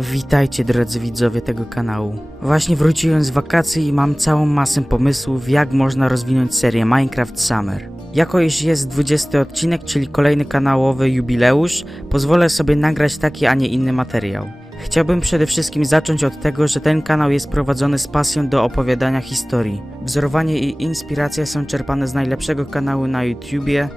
Witajcie drodzy widzowie tego kanału. Właśnie wróciłem z wakacji i mam całą masę pomysłów jak można rozwinąć serię Minecraft Summer. Jako iż jest 20 odcinek, czyli kolejny kanałowy jubileusz, pozwolę sobie nagrać taki, a nie inny materiał. Chciałbym przede wszystkim zacząć od tego, że ten kanał jest prowadzony z pasją do opowiadania historii. Wzorowanie i inspiracja są czerpane z najlepszego kanału na YouTubie,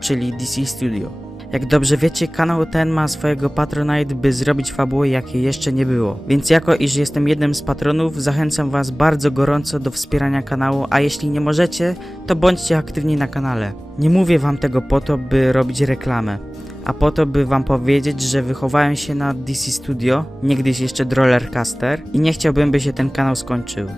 czyli DC Studio. Jak dobrze wiecie, kanał ten ma swojego Patronite, by zrobić fabułę, jakiej jeszcze nie było. Więc jako iż jestem jednym z patronów, zachęcam was bardzo gorąco do wspierania kanału, a jeśli nie możecie, to bądźcie aktywni na kanale. Nie mówię wam tego po to, by robić reklamę, a po to, by wam powiedzieć, że wychowałem się na DC Studio, niegdyś jeszcze Drollercaster i nie chciałbym, by się ten kanał skończył.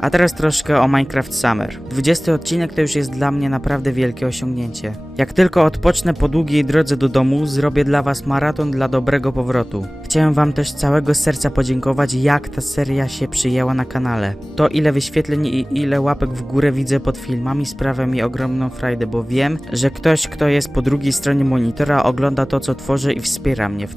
A teraz troszkę o Minecraft Summer. 20 odcinek to już jest dla mnie naprawdę wielkie osiągnięcie. Jak tylko odpocznę po długiej drodze do domu, zrobię dla was maraton dla dobrego powrotu. Chciałem wam też całego serca podziękować, jak ta seria się przyjęła na kanale. To ile wyświetleń i ile łapek w górę widzę pod filmami sprawia mi ogromną frajdę, bo wiem, że ktoś, kto jest po drugiej stronie monitora, ogląda to, co tworzę i wspiera mnie w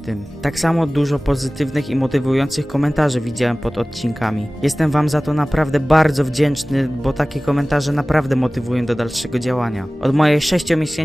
tym. Tak samo dużo pozytywnych i motywujących komentarzy widziałem pod odcinkami. Jestem wam za to naprawdę bardzo wdzięczny, bo takie komentarze naprawdę motywują do dalszego działania. Od mojej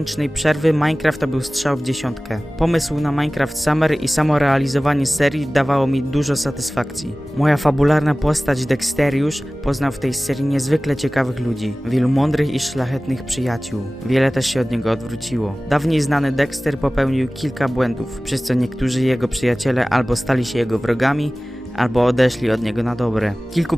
6-miesięcznej przerwy Minecraft był strzał w dziesiątkę. Pomysł na Minecraft Summer i samo realizowanie serii dawało mi dużo satysfakcji. Moja fabularna postać Dexteriusz poznał w tej serii niezwykle ciekawych ludzi, wielu mądrych i szlachetnych przyjaciół. Wiele też się od niego odwróciło. Dawniej znany Dexter popełnił kilka błędów, przez co niektórzy jego przyjaciele albo stali się jego wrogami, albo odeszli od niego na dobre. Kilku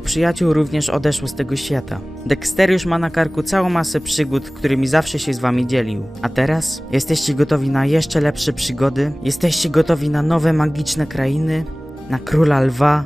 przyjaciół również odeszło z tego świata. Dexteriusz ma na karku całą masę przygód, którymi zawsze się z wami dzielił. A teraz? Jesteście gotowi na jeszcze lepsze przygody? Jesteście gotowi na nowe magiczne krainy? Na króla lwa?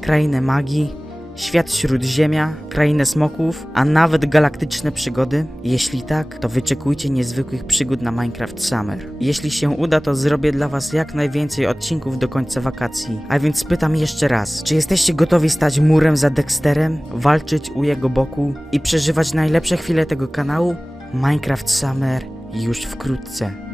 Krainę magii? Świat Śródziemia, krainę smoków, a nawet galaktyczne przygody? Jeśli tak, to wyczekujcie niezwykłych przygód na Minecraft Summer. Jeśli się uda, to zrobię dla was jak najwięcej odcinków do końca wakacji. A więc pytam jeszcze raz, czy jesteście gotowi stać murem za Dexterem, walczyć u jego boku i przeżywać najlepsze chwile tego kanału? Minecraft Summer już wkrótce.